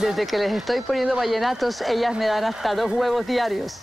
Desde que les estoy poniendo vallenatos, ellas me dan hasta dos huevos diarios.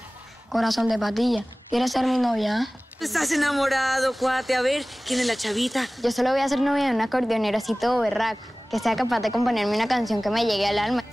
Corazón de patilla, ¿quieres ser mi novia? eh? Estás enamorado, cuate. A ver, ¿quién es la chavita? Yo solo voy a ser novia de un acordeonero así todo berraco, que sea capaz de componerme una canción que me llegue al alma.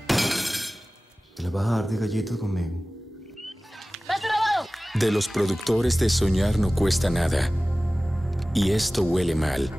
¿Te la vas a dar de gallito conmigo? De los productores de Soñar no cuesta nada. Y esto huele mal.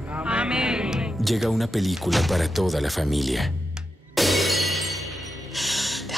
Llega una película para toda la familia.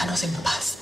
Déjanos en paz.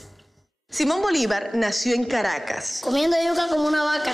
Simón Bolívar nació en Caracas. Comiendo yuca como una vaca.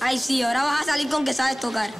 Ay, sí, ahora vas a salir con que sabes tocar.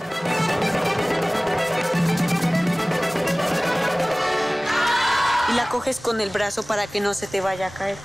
Y la coges con el brazo para que no se te vaya a caer.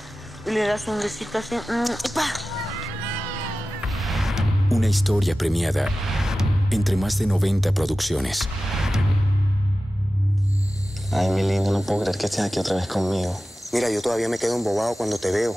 Y le das un besito así. mm, y pa. Una historia premiada entre más de 90 producciones. Ay, mi lindo, no puedo creer que estés aquí otra vez conmigo. Mira, yo todavía me quedo embobado cuando te veo.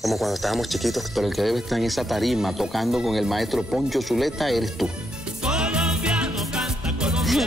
Como cuando estábamos chiquitos. Pero el que debe estar en esa tarima tocando con el maestro Poncho Zuleta eres tú.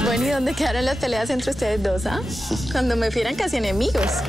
Bueno, ¿y dónde quedaron las peleas entre ustedes dos, ah? Cuando me fieran casi enemigos.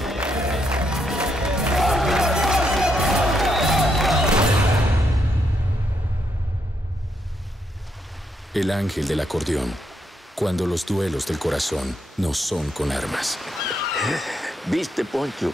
El ángel del acordeón. Cuando los duelos del corazón no son con armas. ¿Viste, Poncho?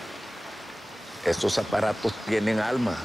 Esos aparatos tienen alma.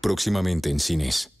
Próximamente en cines.